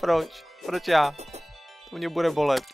Proč? Proč já? To mě bude bolet.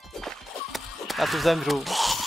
Já tu zemřu.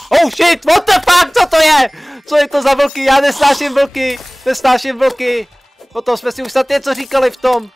Oh shit, what the fuck, co to je? Co je to za vlky? Já nesnáším vlky, nesnáším vlky. O tom jsme si už snad něco říkali v tom.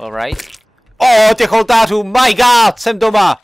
Alright. O, oh, těch oltářů, my god, jsem doma.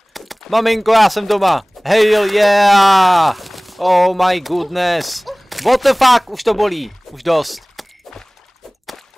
Maminko, já jsem doma. Hail yeah. Oh my goodness. What the fuck, už to bolí, už dost.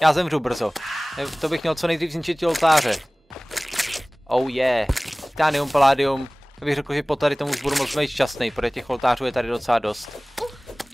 Já zemřu brzo. To bych měl co nejdřív zničit oltáře. Oh yeah. Titanium, Palladium. Já bych řekl, že po tady tomu už budu moc být šťastný, protože těch oltářů je tady docela dost.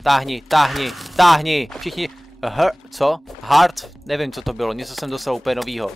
Táhni, táhni, táhni. Všichni... Hr, co? Hard? Nevím, co to bylo. Něco jsem dostal úplně novýho.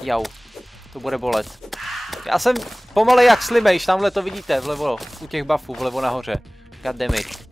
Jau. To bude bolet. Já jsem pomalej jak slimejš, tamhle to vidíte, vlevo, u těch buffů, vlevo nahoře. Goddammit.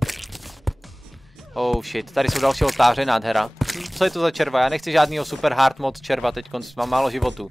Oh shit, tady jsou další oltáře, nádhera. Co je to za červa? Já nechci žádnýho super hard mod červa, teď mám málo životu.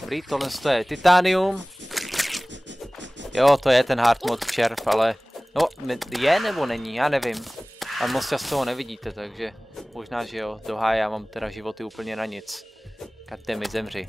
Dobrý, tohle je titanium. Jo, to je ten hard mod červ, ale... No, je nebo není, já nevím. A moc často ho nevidíte, takže možná, že jo, do já mám teda životy úplně na nic. mi zemři.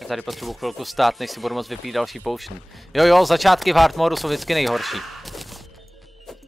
Já tady potřebuji chvilku stát, než si budu moct vypít další potion. Jo jo, začátky v hard modu jsou vždycky nejhorší.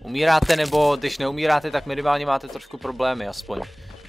Umíráte nebo když neumíráte, tak minimálně máte trošku problémy aspoň.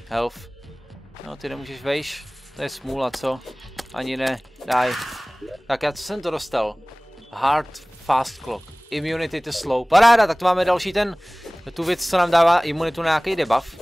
Health. No, ty nemůžeš vejš. To je smůla, co? Ani ne. Daj. Tak já co jsem to dostal? Hard fast clock. Immunity to slow. Paráda, tak to máme další ten, tu věc, co nám dává imunitu na nějaký debuff.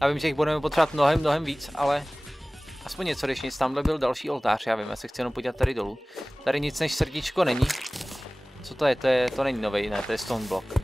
Já vím, že jich budeme potřebovat mnohem, mnohem víc, ale aspoň něco, když nic tamhle byl další oltář, já vím, já se chci jenom podívat tady dolů. Tady nic než srdíčko není. Co to je? To, je, to není nový, ne, to je stone block.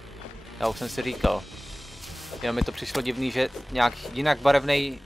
Já už jsem si říkal. Jenom mi to přišlo divný, že nějak jinak barevný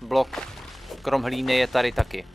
uh, blok krom hlíny je tady taky.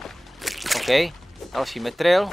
OK, další metril.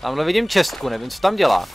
Tamhle vidím čestku, nevím, co tam dělá.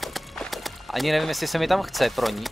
Ani nevím, jestli se mi tam chce pro ní.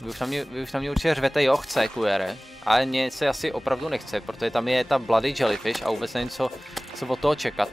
Vy už na mě, vy už na mě určitě řvete, jo, chce, QR. Ale mě se asi opravdu nechce, protože tam je ta Bloody Jellyfish a vůbec nevím, co, co od toho čekat.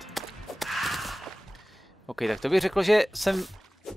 OK, tak to bych řekl, že jsem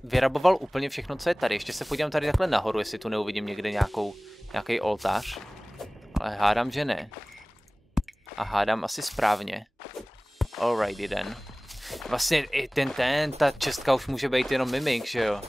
vyraboval úplně všechno, co je tady. Ještě se podívám tady takhle nahoru, jestli tu neuvidím někde nějakou, nějaký oltář. Ale hádám, že ne. A hádám asi správně. Alrighty then. Vlastně i ten ten, ta čestka už může být jenom mimik, že jo?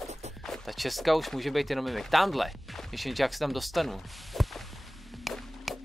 Ta čestka už může být jenom mimik. Tamhle. Ještě jak se tam dostanu.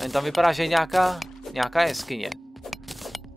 Jen tam vypadá, že je nějaká, nějaká jeskyně.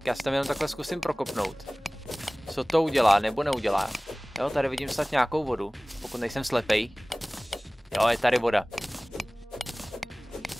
Já se tam jenom takhle zkusím prokopnout co to udělá nebo neudělá. Jo, tady vidím snad nějakou vodu, pokud nejsem slepej. Jo, je tady voda.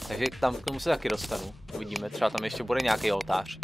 Takže tam k tomu se taky dostanu. Uvidíme, třeba tam ještě bude nějaký oltář.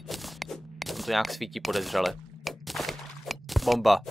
Tam to nějak svítí podezřele. Bomba.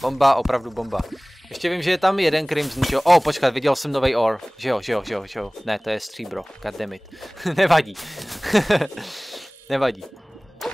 Bomba, opravdu bomba. Ještě vím, že je tam jeden Crimson, jo? O, oh, počkat, viděl jsem nový or. Že jo, že jo, že jo, že jo. Ne, to je stříbro. Goddammit. Nevadí. Nevadí.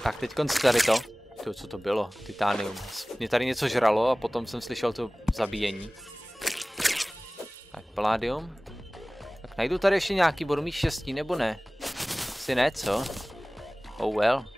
Tak, teď tady to. To, co to bylo? Titanium. Mě tady něco žralo a potom jsem slyšel to zabíjení. Tak, Palladium. Tak najdu tady ještě nějaký, budu mít štěstí nebo ne? Asi ne, co? Oh well.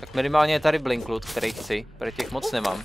Tak minimálně je tady Blinkloot, který chci, protože těch moc nemám.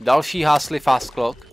Další hásly Fast Clock.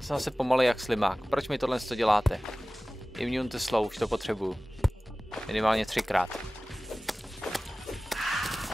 Jsem se pomalej jak slimák. Proč mi tohle děláte? Immune to slow, už to potřebuju. Minimálně třikrát.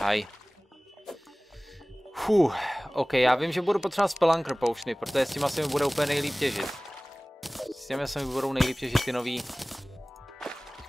Aj. Fuh, ok, já vím, že budu potřebovat Spelunker Potiony, protože s tím asi mi bude úplně nejlíp těžit. S těmi se mi budou nejlíp těžit ty nový...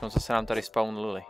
Teď co se nám tady spawnlili.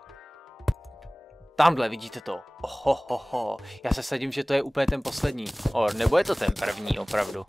Tamhle, vidíte to? Ohohoho, já se sadím, že to je úplně ten poslední. O, nebo je to ten první, opravdu.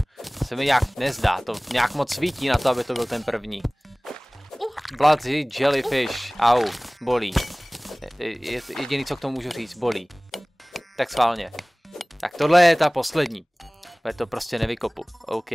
Se mi nějak nezdá, to nějak moc svítí na to, aby to byl ten první. Bloody jellyfish. Au, bolí. Je, je jediný, co k tomu můžu říct, bolí. Tak schválně. Tak tohle je ta poslední. Je to prostě nevykopu. OK.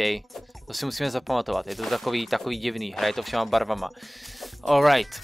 To si musíme zapamatovat. Je to takový, takový divný. Hraje to všema barvama. Alright.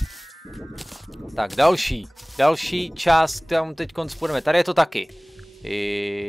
Tak další. Další část, tam teď půjdeme. Tady je to taky.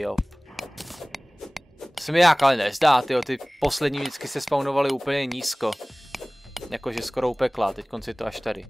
Jo. se mi nějak ale nezdá, tyjo, ty poslední vždycky se spawnovaly úplně nízko. Jakože skoro upekla, teď konci to až tady.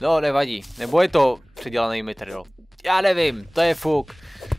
No, nevadí, nebo je to předělaný mitril. Já nevím, to je fuk. Uh,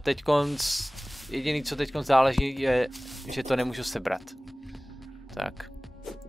teď konc, jediný co teď záleží je, že to nemůžu sebrat. Tak.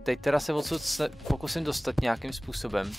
Teď teda se odsud pokusím dostat nějakým způsobem.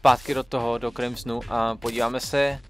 Zpátky do toho, do Crimsonu a podíváme se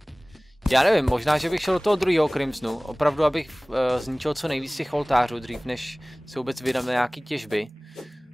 já nevím, možná, že bych šel do toho druhého Crimsonu, opravdu abych uh, zničil co nejvíc těch oltářů dřív, než se vůbec vydám na nějaký těžby.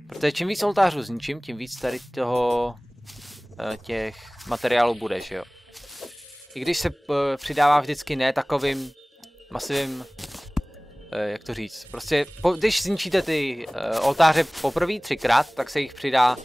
Protože čím víc oltářů zničím, tím víc tady toho uh, těch materiálů bude, že jo. I když se uh, přidává vždycky ne takovým masivním, uh, jak to říct, prostě po, když zničíte ty uh, oltáře poprvé třikrát, tak se jich přidá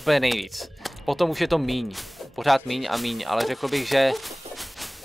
úplně nejvíc. Potom už je to míň, pořád míň a míň, ale řekl bych, že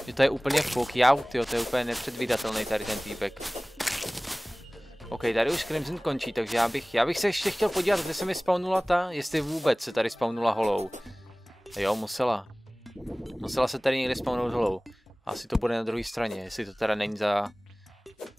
že to je úplně fuk, jau, tyjo, to je úplně nepředvídatelný tady ten týpek. OK, tady už Crimson končí, takže já bych, já bych se ještě chtěl podívat, kde se mi spawnula ta, jestli vůbec se tady spawnula holou. Jo, musela. Musela se tady někde spawnout holou. Asi to bude na druhé straně, jestli to teda není za,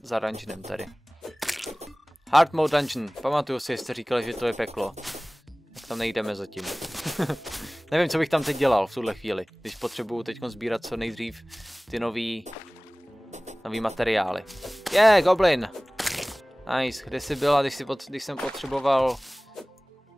za dungeonem tady. Hard mode dungeon, pamatuju si, jste říkali, že to je peklo. Tam nejdeme zatím. Nevím, co bych tam teď dělal v tuhle chvíli, když potřebuju teď sbírat co nejdřív ty nový, nový materiály. Je, yeah, Goblin! Nice, kde jsi byla, když, jsi pot, když jsem potřeboval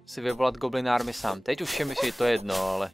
si vyvolat Goblin Army sám. Teď už je mi to jedno, ale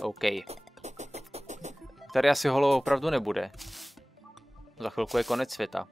OK. Tady asi holo opravdu nebude. Za chvilku je konec světa.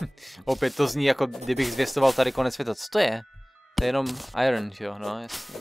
Opět to zní jako kdybych zvěstoval tady konec světa. Co to je? To je jenom Iron, že jo? No, jasně.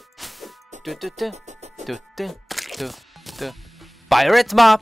Pirate map!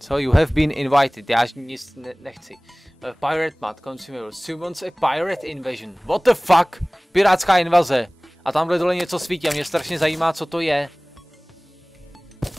So you have been invited. Já nic ne nechci. Uh, pirate map, consumer. Summons a pirate invasion. What the fuck? Pirátská invaze. A tamhle dole něco svítí a mě strašně zajímá, co to je.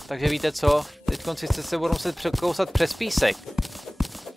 Takže víte co? Teď konci se budu muset překousat přes písek.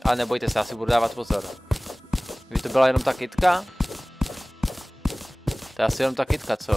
Ale nebojte se, já si budu dávat pozor. Kdyby to byla jenom ta kitka? To je asi jenom ta kitka, co?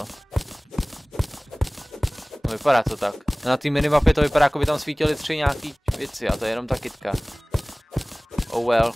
No vypadá to tak. Na té minimapě to vypadá, jako by tam svítily tři nějaký věci a to je jenom ta kitka. Oh well.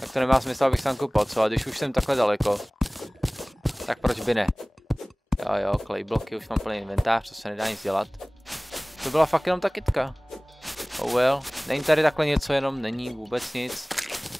Tak to nemá smysl, abych tam kopal, co? A když už jsem takhle daleko, tak proč by ne? Jo jo, clay bloky, už mám plný inventář, to se nedá nic dělat. To byla fakt jenom ta kitka. Oh well, není tady takhle něco, jenom není vůbec nic.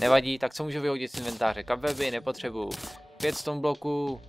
Nevadí, tak co můžu vyhodit z inventáře? Kabweby nepotřebuju. 5 stone bloků,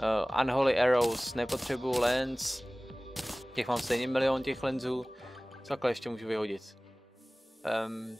uh, unholy arrows, nepotřebuju lens, Těch mám stejně milion těch lenzů. Co takhle ještě můžu vyhodit? Um,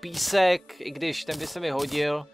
písek, i když ten by se mi hodil.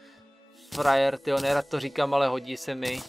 Frajer, tyjo, nerad to říkám, ale hodí se mi.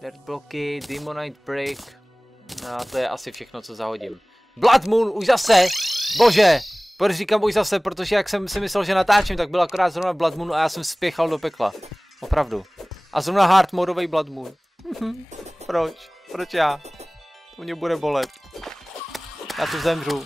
Dirt bloky, Demonite Brick. No, to je asi všechno, co zahodím. Blood Moon, už zase! Bože! Proč říkám už zase, protože jak jsem si myslel, že natáčím, tak byl akorát zrovna Blood Moon a já jsem spěchal do pekla. Opravdu. A zrovna hard modový Blood Moon. Proč? Proč já? To mě bude bolet. Já tu zemřu.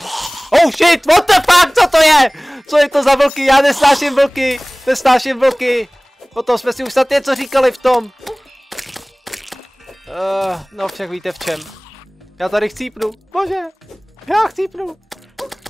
Oh shit, what the fuck, co to je? Co je to za vlky? Já nesnáším vlky, nesnáším vlky. O tom jsme si už snad něco říkali v tom. Uh, no však víte v čem. Já tady chcípnu, bože, já chcípnu.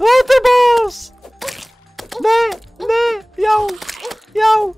Oh, ty boss! Ne, ne, jau, jau.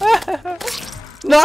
no!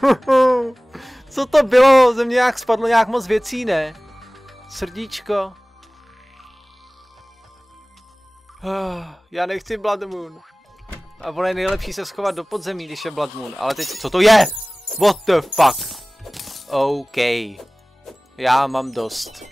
Co to bylo? Ze mě nějak spadlo nějak moc věcí, ne? Srdíčko. Já nechci Blood Moon. A ono je nejlepší se schovat do podzemí, když je Blood Moon. Ale teď, co to je? What the fuck? OK. Já mám dost.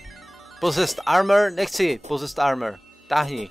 Possessed armor? Nechci possessed armor. Táhni.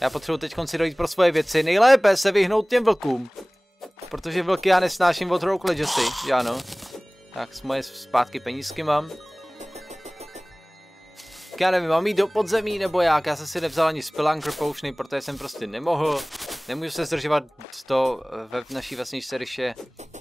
Já potřebuji teď si dojít pro svoje věci. Nejlépe se vyhnout těm vlkům. Protože vlky já nesnáším od Rogue Legacy, já no. Tak moje zpátky penízky mám. Já nevím, mám jít do podzemí nebo jak, já jsem si nevzal ani Spelunker Potiony, protože jsem prostě nemohl. Nemůžu se zdržovat to ve naší když je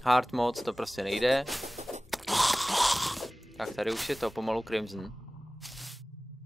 hard moc, to prostě nejde. Tak tady už je to pomalu Crimson.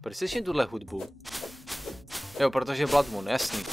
Proč slyším tuhle hudbu? Jo, protože Blood Moon, jasný.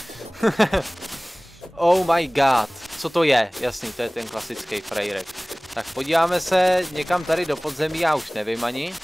oh my god, co to je? Jasný, to je ten klasický frajrek. Tak podíváme se někam tady do podzemí, já už nevím ani.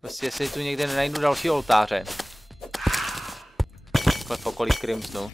Prostě jestli tu někde nenajdu další oltáře. Takhle v okolí Crimsonu.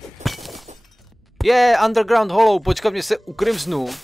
Je, yeah, Underground Hollow, počkat, mě se u Crimsonu.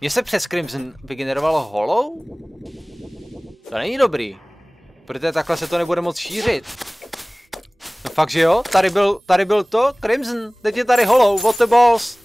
Mně se přes Crimson vygenerovalo Hollow? To není dobrý. Protože takhle se to nebude moc šířit. Fakt, že jo? Tady byl, tady byl to, Crimson. Teď je tady Hollow, what the balls.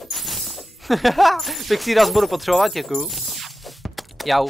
Pixie raz budu potřebovat, děkuju. Jau.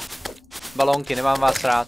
Balonky, nemám vás rád.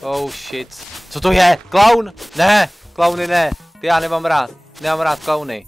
Oh shit. Co to je? Clown? Ne, klauny ne. Ty já nemám rád. Nemám rád klauny.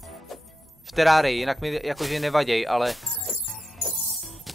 V terárii, jinak mi jakože nevaděj, ale...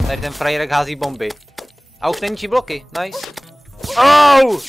Tady ten frajerek hází bomby. A už není bloky, nice. Oh!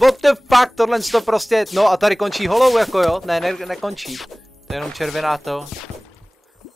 What the fuck, tohle to prostě, no a tady končí holou jako jo, ne, ne, nekončí. To je jenom červená to.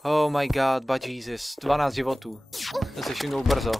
Oh my god, but Jesus, 12 životů. To se všimnul brzo.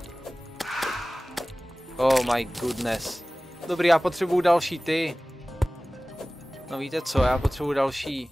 Oh my goodness. Dobrý, já potřebuju další ty. No víte co, já potřebuju další.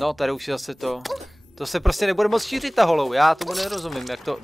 No, tady už je zase to. To se prostě nebude moc šířit ta holou, já tomu nerozumím, jak to...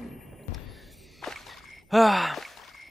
Ah,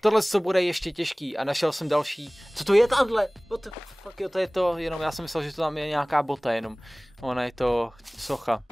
tohle co bude ještě těžký a našel jsem další. Co to je tamhle? What the fuck, jo, to je to, jenom já jsem myslel, že to tam je nějaká bota jenom. Ona je to socha.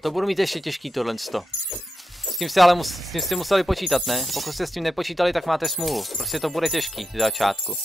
To budu mít ještě těžký tohle to. S tím jste ale mus, s tím jste museli počítat, ne? Pokud jste s tím nepočítali, tak máte smůlu. Prostě to bude těžký z začátku.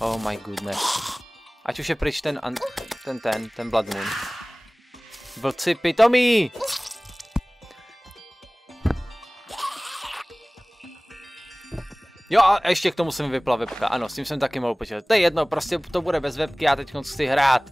Oh my goodness. Ať už je pryč ten, ten, ten, ten Blood Moon. Vlci pitomí! Jo a ještě k tomu se mi vypla webka, ano, s tím jsem taky mohl počítat. To je jedno, prostě to bude bez webky, já teď chci hrát.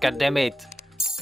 Goddammit.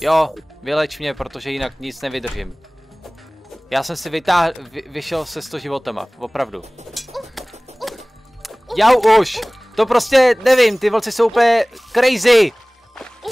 Jo, vyleč mě, protože jinak nic nevydržím. Já jsem si vytáhl, vy, vyšel se 100 životama, opravdu. Jau už! To prostě, nevím, ty vlci jsou úplně crazy!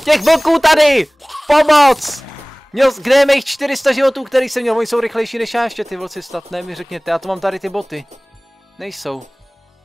Těch vlků tady! Pomoc! Měl, kde je mých 400 životů, který jsem měl? Oni jsou rychlejší než já ještě, ty vlci snad, ne mi řekněte, já to mám tady ty boty. Nejsou.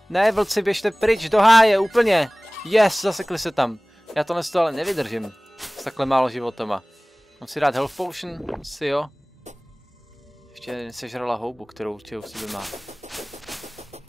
Ne, vlci, běžte pryč, do háje, úplně. Yes, zasekli se tam. Já tohle to ale nevydržím. S takhle málo životama. Mám si dát health potion? Si jo. Ještě sežrala houbu, kterou určitě u sebe má.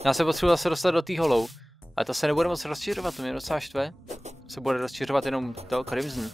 Já se potřebuji zase dostat do té holou. Ale to se nebude moc rozšiřovat, to mě docela štve. Se bude rozšiřovat jenom to Crimson.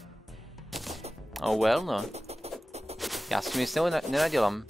Oh well, no. Já s tím nic nenadělám.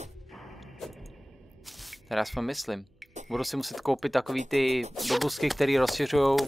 Teda aspoň myslím. Budu si muset koupit takový ty dobusky, které rozšiřují uh,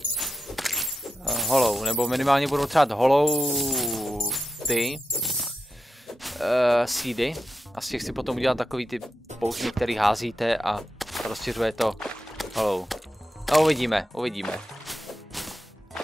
holou. Nebo minimálně budu třeba holou ty uh, seedy. A z těch si potom udělat takový ty použní, který házíte a rozšiřuje to holou. No uvidíme, uvidíme.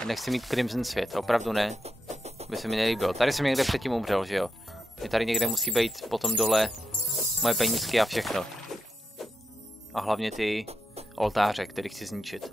Nechci mít Crimson svět, opravdu ne. By se mi nelíbil. Tady jsem někde předtím umřel, že jo? Je tady někde musí být potom dole moje penízky a všechno. A hlavně ty oltáře, který chci zničit.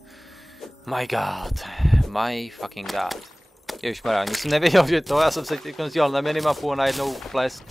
My god. My fucking god. Ježišmarja, nic jsem nevěděl, že to, já jsem se teď díval na minimapu a najednou plesk.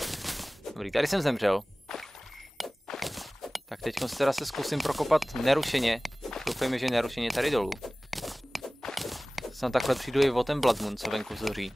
Dobrý, tady jsem zemřel. Tak teď se teda se zkusím prokopat nerušeně. Doufejme, že nerušeně tady dolů. Snad takhle přijdu i o ten Blood Moon, co venku zoří.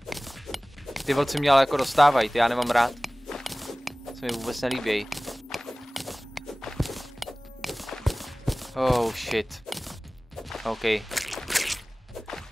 Ty vlci mě ale jako dostávají, ty já nemám rád. Se mi vůbec nelíbějí. Oh shit. OK.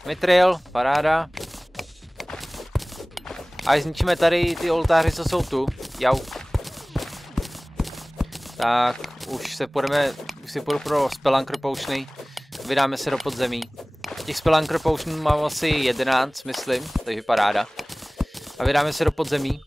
Mitril, paráda. A zničíme tady ty oltáři, co jsou tu. Jau. Tak, už se půjdeme, už si půjdu pro Spelunker Potiony. Vydáme se do podzemí. Těch Spelunker Potion mám asi 11, myslím, takže paráda. A vydáme se do podzemí.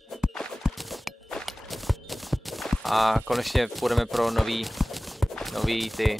A konečně půjdeme pro nový, nový ty,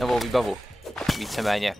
novou výbavu. Víceméně.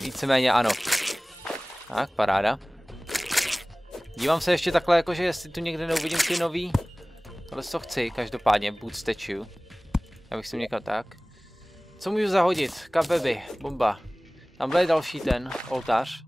Víceméně ano. Tak, paráda. Dívám se ještě takhle, jakože jestli tu někde neuvidím ty nový. Tohle co chci, každopádně, boot statue. Já bych si někam tak. Co můžu zahodit? Kabeby, bomba. Tamhle je další ten, oltář.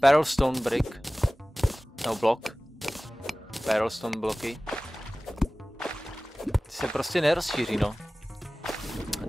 Barrel stone brick. No, blok. Barrel stone bloky. Ty se prostě nerozšíří, no.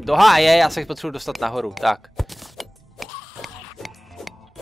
Do háje, já se potřebuji dostat nahoru, tak.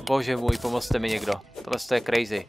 Bože můj, pomozte mi někdo. Tohle to je crazy.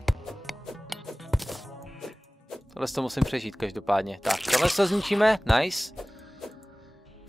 Tohle to musím přežít každopádně. Tak, tohle to zničíme, nice.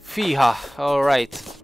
Fíha, alright.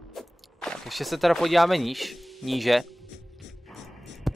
Tak ještě se teda podíváme níž, níže.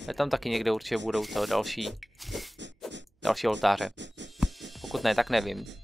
A tam taky někde určitě budou to další, další oltáře. Pokud ne, tak nevím.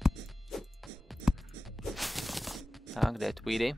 Tak, kde je Tweedy?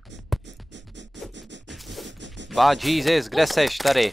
Ba, Jesus, kde seš tady?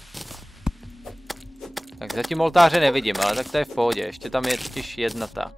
Tak zatím oltáře nevidím, ale tak to je v pohodě. Ještě tam je totiž jedna ta.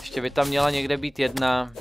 Ještě by tam měla někde být jedna...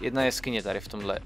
Jedna jeskyně tady v tomhle.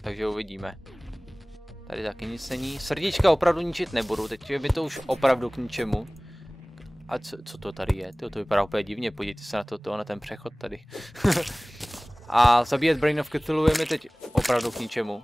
Takže uvidíme. Tady taky nic není. Srdíčka opravdu ničit nebudu, teď je mi to už opravdu k ničemu. A co, co to tady je? To, to vypadá úplně divně, podívejte se na to, to na ten přechod tady. A zabíjet Brain of Cthulhu je mi teď opravdu k ničemu.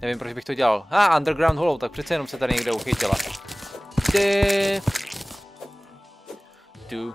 Nevím, proč bych to dělal. A, ah, Underground Hollow, tak přece jenom se tady někde uchytila. Ty. Tu.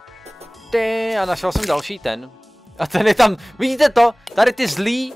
Ty. A našel jsem další ten. A ten je tam, vidíte to? Tady ty zlí,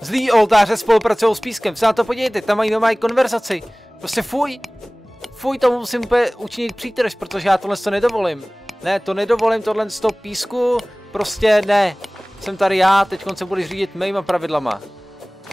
zlí oltáře spolupracují s pískem. Se na to podívejte, tam mají normální konverzaci. Prostě fuj. Fuj, tomu musím úplně učinit přítrž, protože já tohle to nedovolím. Ne, to nedovolím, tohle z toho písku, prostě ne. Jsem tady já, teď se budu řídit mýma pravidlama.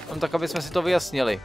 Mám tak, aby jsme si to vyjasnili.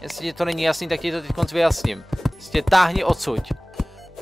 Jestli ti to není jasný, tak ti to teď konc vyjasním. Prostě táhni odsuť.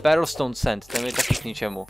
Pearlstone Sand, ten je taky k ničemu.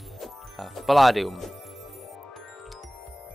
Tak, Palladium.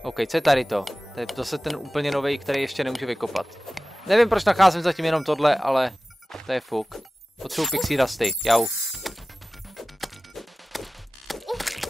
OK, co je tady to? To je zase ten úplně nový, který ještě nemůžu vykopat. Nevím, proč nacházím zatím jenom tohle, ale to je fuk. Potřebuji pixie dusty, jau.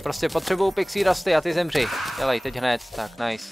Prostě potřebuju pixie dusty a ty zemři. Dělej, teď hned, tak nice.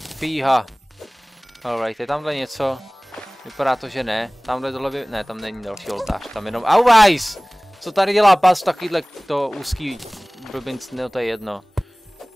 Fíha. Alright, je tamhle něco? Vypadá to, že ne. Tamhle dole by... Ne, tam není další oltář, tam jenom... Auweis! Co tady dělá pas takovýhle to úzký blbinc, no to je jedno.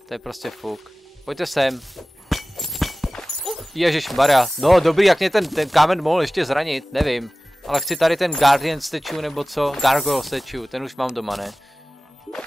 To je prostě fuk. Pojďte sem. Ježíš Maria. No dobrý, jak mě ten, ten kámen mohl ještě zranit, nevím. Ale chci tady ten Guardian statue nebo co? Gargoyle statue, ten už mám doma, ne?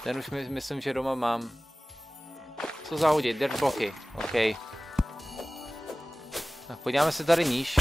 Ten už my, myslím, že doma mám. Co zahodit? Dirt bloky. OK. Tak podíváme se tady níž.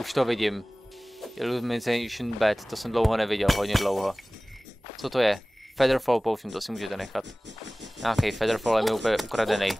Už to vidím. Illumination bed, to jsem dlouho neviděl, hodně dlouho. Co to je? Featherfall potion, to si můžete nechat. Nějaký Featherfall je mi úplně ukradený.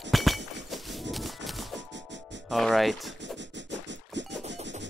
Alright.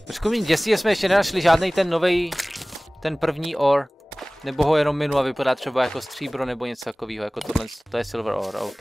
Trošku mě děsí, že jsme ještě nenašli žádný ten nový, ten první or. Nebo ho jenom minul a vypadá třeba jako stříbro nebo něco takového, jako tohle, to je silver ore, OK.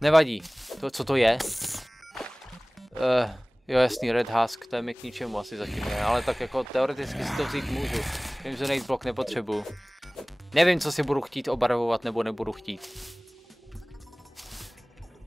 Nevadí. To, co to je? Uh, jo, jasný, red husk, to je mi k ničemu asi zatím ne, ale tak jako teoreticky si to vzít můžu. Vím, že nejít blok nepotřebuju. Nevím, co si budu chtít obarvovat nebo nebudu chtít.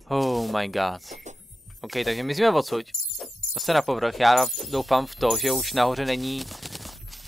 Oh my god. OK, takže my jsme odsud. Zase na povrch. Já doufám v to, že už nahoře není...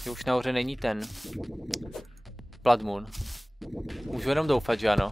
Že už nahoře není ten... Blood Moon. Můžu jenom doufat, že ano.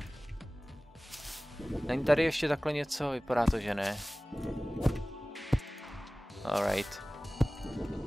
Není tady ještě takhle něco? Vypadá to, že ne. Alright.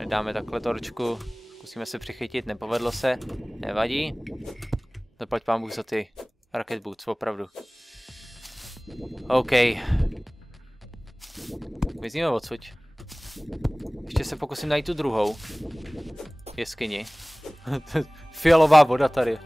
Dáme takhle torčku. Zkusíme se přichytit, nepovedlo se. Nevadí. Zaplať pán Bůh za ty rocket boots, opravdu. OK. Vyzníme odsud. Ještě se pokusím najít tu druhou. Jeskyni. Fialová voda tady.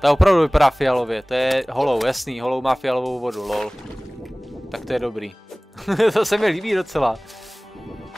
Ta opravdu vypadá fialově, to je holou, jasný, holou má fialovou vodu, lol. Tak to je dobrý. to se mi líbí docela.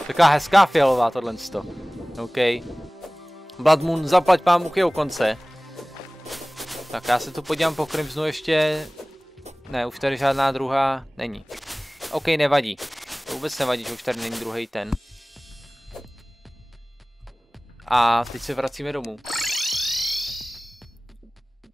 Taková hezká fialová tohle sto. OK. Blood Moon, zaplať Bůh je u konce. Tak já se tu podívám po Crimsonu ještě... Ne, už tady žádná druhá není. OK, nevadí. To vůbec nevadí, že už tady není druhý ten. A teď se vracíme domů.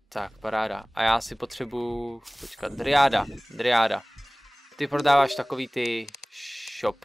Tak, paráda. A já si potřebuju... Počkat, Driáda. Driáda. Ty prodáváš takový ty... Shop.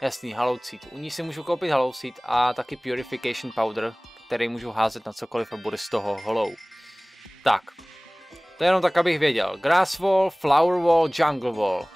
Jasný, Hollow Seed. U ní si můžu koupit Hollow Seed a taky Purification Powder, který můžu házet na cokoliv a bude z toho Hollow. Tak. To je jenom tak, abych věděl. Grass Wall, Flower Wall, Jungle Wall.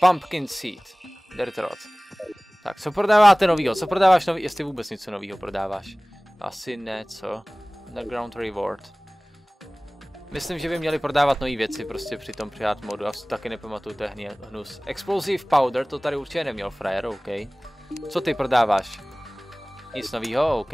Pumpkin Seed. Dirt Rod. Tak, co prodáváte novýho? Co prodáváš nový? Jestli vůbec něco novýho prodáváš. Asi ne, co? Underground Reward. Myslím, že by měli prodávat nové věci prostě při tom přijat modu. Já si taky nepamatuju, to je hnus. Explosive Powder, to tady určitě neměl frajer, OK. Co ty prodáváš? Nic novýho, OK.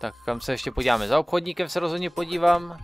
Tak kam se ještě podíváme? Za obchodníkem se rozhodně podívám.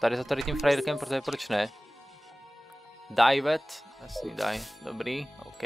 Tady za tady tím frajerkem, protože proč ne? Divet, jasný, daj, dobrý, OK.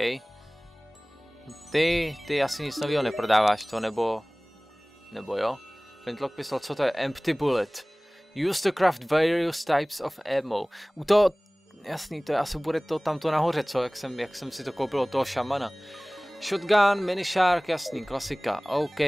Ty, ty asi nic nového neprodáváš to, nebo... Nebo jo? Flintlock pistol, co to je? Empty bullet. Use to craft various types of ammo. U toho, jasný, to je asi bude to tamto nahoře, co? Jak jsem, jak jsem si to koupil od toho šamana. Shotgun, mini shark, jasný, klasika, OK.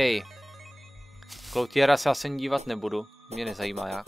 Cloutiera se asi dívat nebudu, mě nezajímá jak,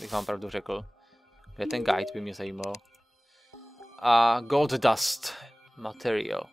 bych vám pravdu řekl. Kde ten guide by mě zajímal. A gold dust material.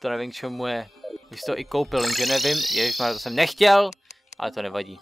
To nevím, k čemu je. Už to i koupil, jenže nevím, ježiš, to jsem nechtěl, ale to nevadí.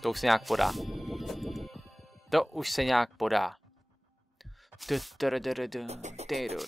To už se nějak podá. To už se nějak podá.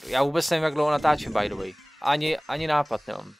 Já vůbec nevím, jak dlouho natáčím, by the way. Ani, ani nápad nemám.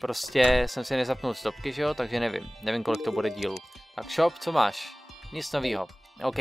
Prostě jsem si nezapnul stopky, že jo, takže nevím. Nevím, kolik to bude díl. Tak shop, co máš? Nic novýho. OK.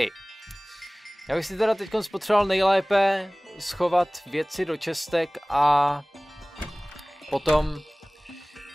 Já bych si teda teď spotřeboval nejlépe schovat věci do čestek a potom,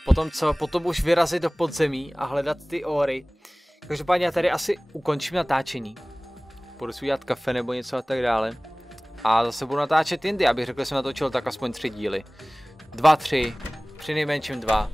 potom co, potom už vyrazit do podzemí a hledat ty óry. Každopádně já tady asi ukončím natáčení. Budu si udělat kafe nebo něco a tak dále. A zase budu natáčet jindy, abych řekl, že jsem natočil tak aspoň tři díly. Dva, tři, při nejmenším dva.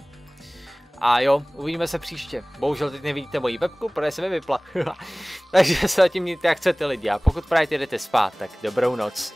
A jo, uvidíme se příště. Bohužel teď nevidíte moji webku, protože se mi vypla. Takže se zatím mějte jak chcete lidi a pokud právě jdete spát, tak dobrou noc.